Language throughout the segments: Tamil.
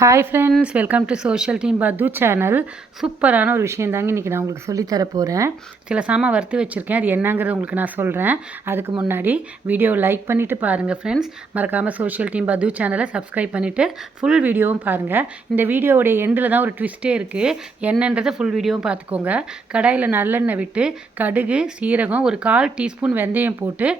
Hi friends welcome to social team பத்து சேனல் சூப்பரான ஒரு விஷயம் தாங்க இன்றைக்கி நான் உங்களுக்கு சொல்லித்தர போகிறேன் சில சாமான் வறுத்து வச்சுருக்கேன். அது என்னங்கிறது உங்களுக்கு நான் சொல்கிறேன் அதுக்கு முன்னாடி வீடியோ லைக் பண்ணிவிட்டு பாருங்கள் ஃப்ரெண்ட்ஸ் மறக்காமல் சோஷியல் டீம் பத்து சேனலை சப்ஸ்கிரைப் பண்ணிவிட்டு ஃபுல் வீடியோவும் பாருங்கள் இந்த வீடியோவுடைய எண்டில் தான் ஒரு ட்விஸ்ட்டே இருக்குது என்னன்றதை ஃபுல் வீடியோவும் பார்த்துக்கோங்க. கடாயில் நல்லெண்ணெய் விட்டு கடுகு சீரகம் ஒரு கால் டீஸ்பூன் வெந்தயம் போட்டு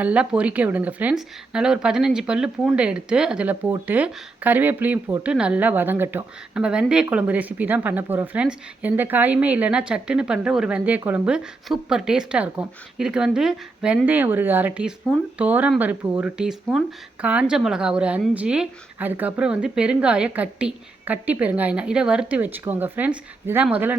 நல்லா பொறிக்க விடுங்க ஃப்ரெண்ட்ஸ் நல்லா ஒரு பதினஞ்சு பல் பூண்டை எடுத்து அதில் போட்டு கருவேப்பிலையும் போட்டு நல்லா நல்லா வதங்கட்டும். நம்ம வெந்தய குழம்பு ரெசிபி தான் பண்ண போகிறோம் ஃப்ரெண்ட்ஸ் எந்த காயுமே இல்லைன்னா சட்டுன்னு பண்ணுற ஒரு வெந்தய குழம்பு சூப்பர் டேஸ்ட்டாக இருக்கும். இதுக்கு வந்து வெந்தயம் ஒரு அரை டீஸ்பூன் தோரம்பருப்பு ஒரு டீஸ்பூன் காஞ்ச மிளகா ஒரு அஞ்சு அதுக்கப்புறம் வந்து பெருங்காய கட்டி கட்டி பெருங்காயம் தான் இதை வறுத்து வச்சுக்கோங்க ஃப்ரெண்ட்ஸ் இதுதான் முதல்ல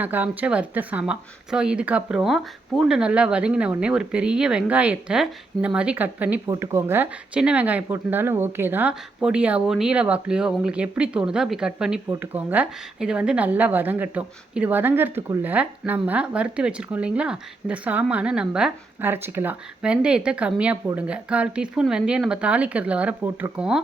நான் காமிச்ச வறுத்த சாமான் ஸோ இதுக்கப்புறம் பூண்டு நல்லா வதங்கின உடனே ஒரு பெரிய வெங்காயத்தை இந்த மாதிரி கட் பண்ணி போட்டுக்கோங்க. சின்ன வெங்காயம் போட்டிருந்தாலும் ஓகே தான். பொடியாவோ நீல வாக்குலையோ உங்களுக்கு எப்படி தோணுதோ அப்படி கட் பண்ணி போட்டுக்கோங்க. இது வந்து நல்லா வதங்கட்டும். இது வதங்கிறதுக்குள்ளே நம்ம வறுத்து வச்சுருக்கோம் இல்லைங்களா? இந்த சாமானை நம்ம அரைச்சிக்கலாம். வெந்தயத்தை கம்மியாக போடுங்க. கால் டீஸ்பூன் வெந்தயம் நம்ம தாளிக்கிறதுல வர போட்டிருக்கோம்.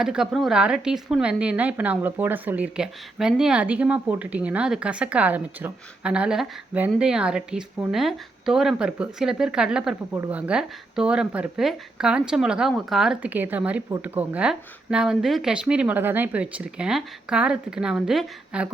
அதுக்கப்புறம் ஒரு அரை டீஸ்பூன் வெந்தயம் தான் இப்போ நான் உங்களை போட சொல்லியிருக்கேன். சொல்லியிருக்கேன் வெந்தயம் அதிகமாக போட்டுட்டிங்கன்னா அது கசக்க ஆரம்பிச்சிடும் அதனால் வெந்தயம் அரை டீஸ்பூனு தோரம் பருப்பு சில பேர் கடலைப்பருப்பு போடுவாங்க. தோரம் பருப்பு காஞ்ச மிளகா உங்கள் காரத்துக்கு ஏற்ற மாதிரி போட்டுக்கோங்க. நான் வந்து காஷ்மீரி மிளகா தான் இப்போ வச்சுருக்கேன். காரத்துக்கு நான் வந்து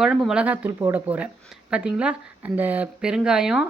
குழம்பு மிளகாத்தூள் போட போகிறேன் பார்த்தீங்களா அந்த பெருங்காயம்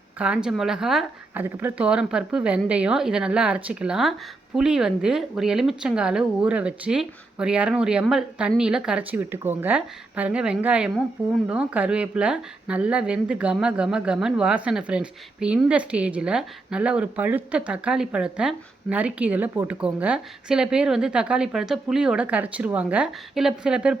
காஞ்ச மிளகா அதுக்கப்புறம் தோரம் பருப்பு வெந்தயம் இதை நல்லா அரைச்சிக்கலாம். புளி வந்து ஒரு எலுமிச்சங்கால ஊற வச்சு ஒரு இரநூறு எம்எல் தண்ணியில் கரைச்சி விட்டுக்கோங்க. பாருங்கள் வெங்காயமும் பூண்டும் கருவேப்பிலை நல்லா வெந்து கம கம கமன் வாசனை ஃப்ரெண்ட்ஸ் இப்போ இந்த ஸ்டேஜில் நல்லா ஒரு பழுத்த தக்காளி பழத்தை நறுக்கி இதில் போட்டுக்கோங்க. சில பேர் வந்து தக்காளி பழத்தை புளியோட கரைச்சிருவாங்க. இல்லை சில பேர்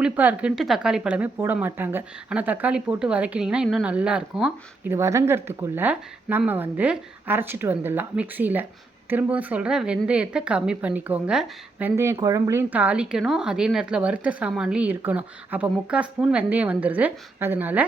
புளிப்பாக இருக்குன்ட்டு தக்காளி பழமே போட மாட்டாங்க. ஆனால் தக்காளி போட்டு வதக்கினீங்கன்னா இன்னும் நல்லாயிருக்கும் இது வதங்கிறதுக்குள்ளே நம்ம வந்து அரைச்சிட்டு வந்துடலாம் மிக்சியில். திரும்பவும் சொல்கிறேன் வெந்தயத்தை கம்மி பண்ணிக்கோங்க. வெந்தயம் குழம்புலையும் தாளிக்கணும் அதே நேரத்தில் வறுத்த சாமான்லேயும் இருக்கணும். அப்போ முக்கால் ஸ்பூன் வெந்தயம் வந்துடுது அதனால்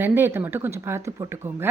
வெந்தயத்தை மட்டும் கொஞ்சம் பார்த்து போட்டுக்கோங்க.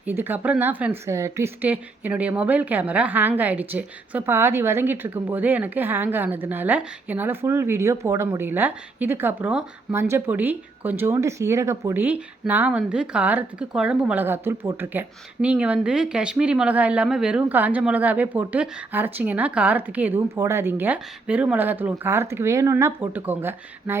இதுக்கப்புறம் தான் ஃப்ரெண்ட்ஸ் ட்விஸ்ட்டே என்னுடைய மொபைல் கேமரா ஹேங் ஆகிடுச்சு ஸோ பாதி வதங்கிட்டு இருக்கும்போதே எனக்கு ஹேங் ஆனதுனால என்னால் ஃபுல் வீடியோ போட முடியல. இதுக்கப்புறம் மஞ்சப்பொடி கொஞ்சோண்டு சீரகப்பொடி நான் வந்து காரத்துக்கு குழம்பு மிளகாத்தூள் போட்டிருக்கேன். நீங்கள் வந்து காஷ்மீரி மிளகா இல்லாமல் வெறும் காஞ்ச மிளகாவே போட்டு அரைச்சிங்கன்னா காரத்துக்கு எதுவும் போடாதீங்க. வெறும் மிளகாத்தூள் காரத்துக்கு வேணும்னா போட்டுக்கோங்க. நான்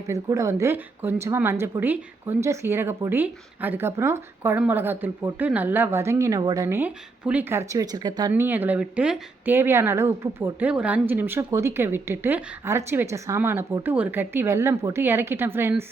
இப்போ இது கூட வந்து கொஞ்சமாக மஞ்சப்பொடி கொஞ்சம் சீரகப்பொடி அது அதுக்கப்புறம் குழம்பு மிளகாத்தூள் போட்டு நல்லா வதங்கின உடனே புளி கரைச்சி வச்சுருக்க தண்ணி அதில் விட்டு தேவையான அளவு உப்பு போட்டு ஒரு அஞ்சு நிமிஷம் கொதிக்க விட்டுட்டு அரைச்சி வச்ச சாமானை போட்டு ஒரு கட்டி வெல்லம் போட்டு இறக்கிட்டேன் ஃப்ரெண்ட்ஸ்